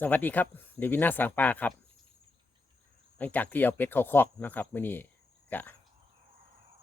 สวัสดีครับ เดวินาสังปลาครับ หลังจากที่เอาเป็ดเข้าคอกนะครับมื่อนี้กะ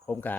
ผมกะ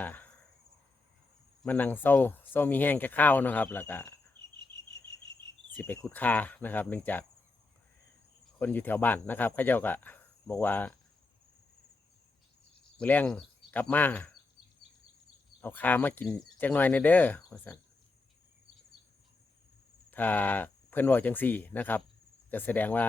มานั่งเศร้าเศร้ามีแห้งจะข้าวนะครับ แล้วก็สิไปคุดคานะครับเนื่องจากคนอยู่แถวบ้านนะครับเขาเจ้าก็บอกว่ามือแรงกลับมาเอาคามากินจักหน่อยในเด้อว่าซั่นถ้าเพื่อนบอกจังสี่นะครับ จะแสดงว่า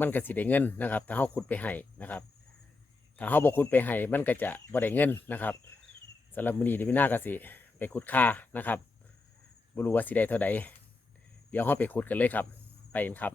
มันก็สิได้เงินนะครับ ถ้าเฮาขุดไปให้นะครับ ถ้าเฮาบ่ขุดไปให้มันก็จะบ่ได้เงินนะครับสำหรับมือนี้เดียววินาก็สิไปขุดค่านะครับบ่รู้ว่าสิได้เท่าใดเดี๋ยวเฮาไปขุดกันเลยครับ ไปกันครับ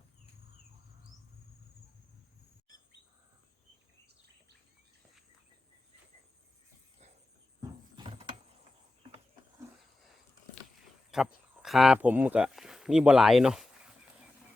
ครับค่าผมก็มีบ่หลายเนาะ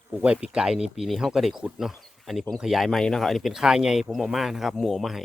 ปลูกไว้ปีกายนี่ปีนี้เขาก็ได้ขุดเนาะอันนี้ผมขยายใหม่นะครับ อันนี้เป็นค่าใหญ่ผมเอามานะครับ หมูเอามาให้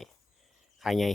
ค่าใหญ่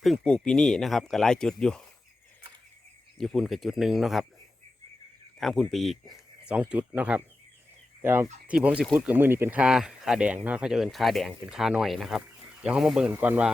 เพิ่งปลูกปีนี้นะครับก็หลายจุดอยู่ อยู่พุ่นกับจุดหนึ่งนะครับทางพุ่นไปอีกสองจุดนะครับแต่ที่ผมสิขุดกับมือนี้เป็นค่าค่าแดงนะเขาจะเอินค่าแดงเป็นค่าน้อยนะครับ เดี๋ยวเขามาเบิ่งก่อนว่า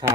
ค่า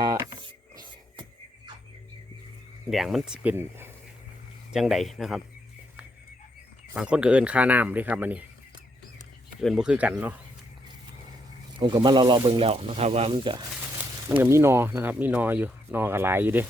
แดงมันสิเป็นจังใดนะครับ บางคนก็เอินค่าน้ำด้วยครับอันนี้ เอินบ่คือกันเนาะผมก็มารอรอเบิ่งแล้วนะครับ ว่ามันก็มันก็มีนอนะครับ มีนออยู่นอกับหลายอยู่ดิ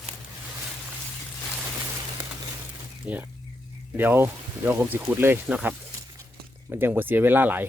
เนี่ย เดี๋ยวเดี๋ยวผมสิขุดเลยนะครับ มันยังบ่เสียเวลาหลาย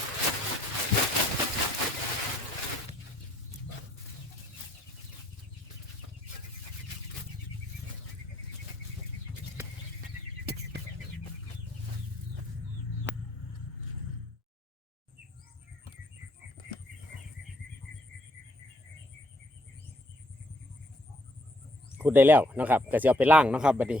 ขุดได้แล้วนะครับก็สิเอาไปล่างนะครับบัดนี้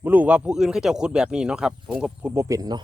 ไม่รู้ว่าผู้อื่นเขาจะขุดแบบนี้เนาะครับ ผมก็ขุดบ่เป็นเนาะ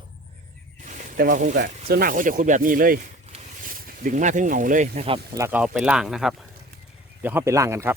แต่ว่าผมก็ส่วนมากเขาจะขุดแบบนี้เลย ดึงมาถึงเหงาเลยนะครับ แล้วก็เอาไปล่างนะครับ เดี๋ยวเขาไปล่างกันครับ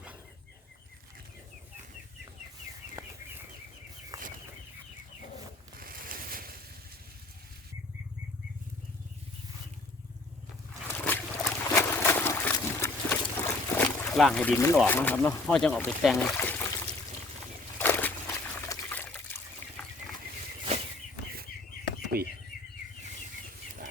ล่างให้ดินมันออกนะครับเนาะพ่อจะออกไปแต่ง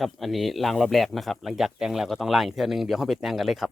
ครับ อันนี้ล้างรอบแรกนะครับ หลังจากแต่งแล้วก็ต้องล้างอีกเท่านึงเดี๋ยวเราไปแต่งกันเลยครับ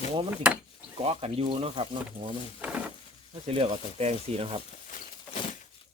หัวมันติเกาะกันอยู่นะครับเนาะหัวมันถ้าจะเลือกเอาตั้งแต่งสีนะครับ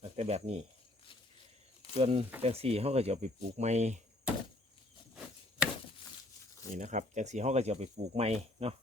ตั้งแต่แบบนี้ส่วนแตงสีเขาก็จะไปปลูกไม้ นี่นะครับแตงสีเขาก็จะไปปลูกไม้เนาะ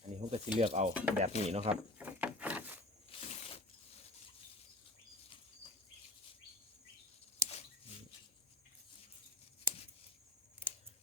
อันนี้เขาก็จะเลือกเอาแบบนี้เนาะครับ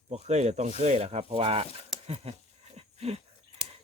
บ่เคยก็ต้องเคยแหละครับ เพราะว่า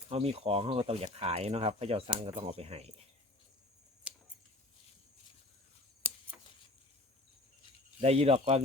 เขามีของเขาก็ต้องอยากขายนะครับเขาเจ้าสั่งก็ต้องเอาไปให้ได้ยีดอกก่อน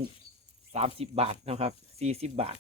สามสิบบาทนะครับสี่สิบบาท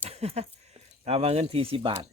ถามว่าเงินสี่สิบบาท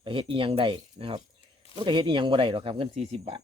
ไปเฮ็ดอีหยังได้นะครับมันก็เฮ็ดอีหยังบ่ได้หรอกครับเงินสี่สิบบาท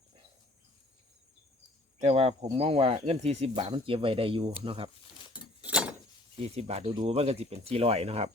แต่ว่าผมมองว่าเงินสี่สิบบาทมันเก็บไว้ได้อยู่นะครับสี่สิบบาทดูๆมันก็สิเป็นสี่ร้อยนะครับ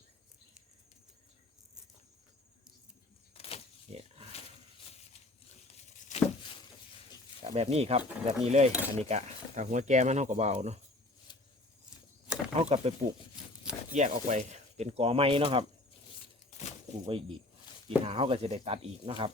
แบบนี้ครับ แบบนี้เลย อันนี้กะถ้าหัวแกมันเขาก็เบเอาเนาะ เขากลับไปปลูกแยกออกไปเป็นกอไม้นะครับปลูกไว้อีกปีหน้าเขาก็จะได้ตัดอีกนะครับ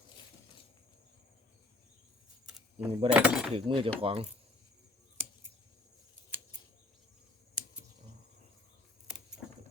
มันบ่ได้ถือมือเจ้าของ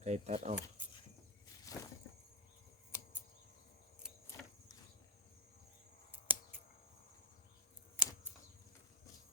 ใส่ตัดเอา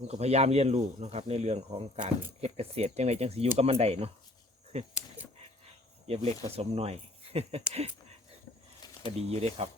ผมก็พยายามเรียนรู้นะครับ ในเรื่องของการเฮ็ดเกษตรจังไรจังสิอยู่กับมันได้เนาะเย็บเล็กผสมหน่อยก็ดีอยู่ด้ครับ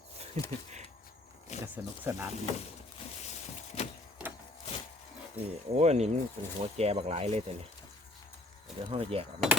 ก็สนุกสนานดีนี่โอ้อันนี้มันเป็นหัวแกบักหลายเลยแต่นี่เดี๋ยวห้องแยกออกมา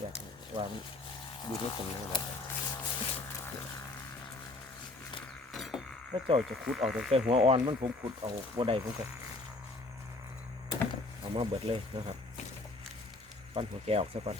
แยกว่ามันอยู่ที่ตรงนั้นครับ ถ้าเจ้าจะขุดออกแต่หัวอ่อนมันผมขุดเอาบัวใดผมก็เอามาเบิดเลยนะครับปั้นหัวแกออกซะก่อน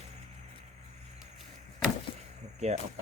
หัวแกเอาไป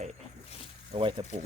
เอาไว้จะปลูก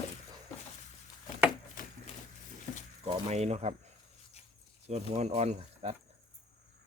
ก่อไม้เนาะครับ ส่วนหัวอ่อนๆตัด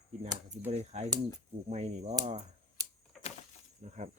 กินหนาก็สิบ่ได้ขายขึ้นปลูกไม้นี่บ่านะครับ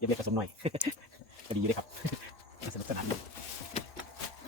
เย็บเล็กผสมหน่อย ก็ดีเลยครับสนุกสนานดี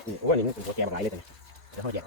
นี่โอ้อันนี้มันเป็นหัวแกบหลายเลยแต่เนี่ยเดี๋ยวเขาแยก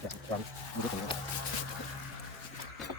แยกตอนนี้ตรงนี้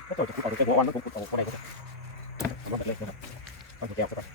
ถ้าเจ้าจะขุดเอาแต่หัวอ่อนมันผมขุดเอาก็ได้ก็ได้ผมว่าแบบเล็กนะครับเอาหัวแกวซะก่อน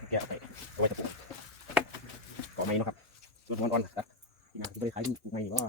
หัวแกวไปเอาไว้จะปลูกต่อไม้นะครับส่วนหัวอ่อนตัดที่นาที่ไม่ได้ขายปลูกไม้ว่า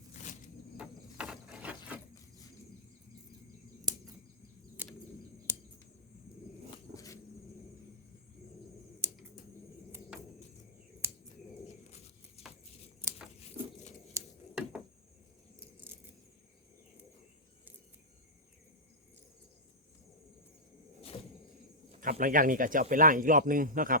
ครับหลังจากนี้ก็จะเอาไปล่างอีกรอบนึงนะครับ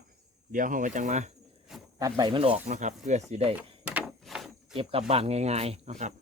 เดี๋ยวเราก็จะมาตัดใบมันออกนะครับ เพื่อสิได้เก็บกลับบ้านง่าย ๆนะครับ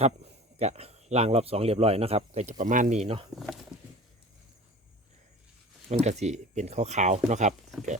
ครับก็ล่างรอบสองเรียบร้อยนะครับ ก็จะประมาณนี้เนาะมันก็สิเป็นขาวๆนะครับก็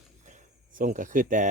ทรงก็คือแต่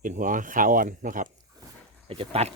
เป็นหัวขาวอ่อนนะครับ ก็จะตัด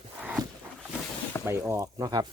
ใบออกเนาะครับ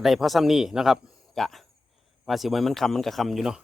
ก็ได้เพราะซ้ำนี่นะครับกะว่าสิบวันมันคำมันก็คำอยู่เนาะ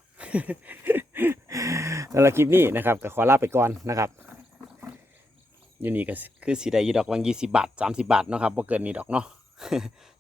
สำหรับคลิปนี้นะครับก็ขอลาไปก่อนนะครับอยู่นี่ก็คือสีได้ยีดอกวังยี่สิบาทสามสิบาทเนาะครับบ่เกินนี้ดอกเนาะ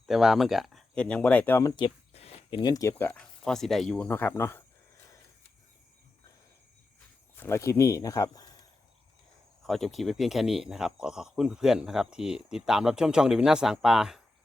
แต่ว่ามันก็เห็นยังบ่ได้แต่ว่ามันเก็บเป็นเงินเก็บก็พอสีได้อยู่เนาะครับเนาะสำหรับคลิปนี้นะครับขอจบคลิปไว้เพียงแค่นี้นะครับขอขอบคุณเพื่อนๆนะครับ ที่ติดตามรับชมช่องเดวินาสางปลา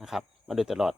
นะครับ มาโดยตลอด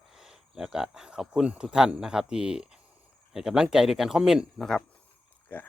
แล้วก็ขอบคุณทุกท่านนะครับที่ให้กำลังใจโดยการคอมเมนต์นะครับก็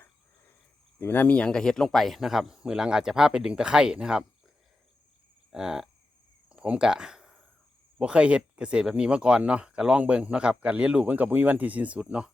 ดวินามีหยังกระเฮ็ดลงไปนะครับมือลังอาจจะพาไปดึงตะไคร่นะครับอ่าผมกะบ่เคยเฮ็ดเกษตรแบบนี้มาก่อนเนาะก็ลองเบิ่งนะครับการเรียนรู้มันกับมีวันที่สิ้นสุดเนาะ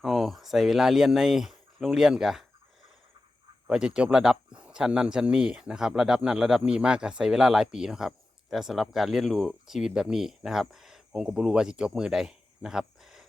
เฮาใส่เวลาเรียนในโรงเรียนกะว่าจะจบระดับชั้นนั้นชั้นนี้นะครับ ระดับนั้นระดับนี้มากก็ใช้เวลาหลายปีนะครับ แต่สำหรับการเรียนรู้ชีวิตแบบนี้นะครับ ผมก็บ่รู้ว่าสิจบมือใดนะครับ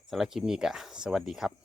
สำหรับคลิปนี้ก็สวัสดีครับ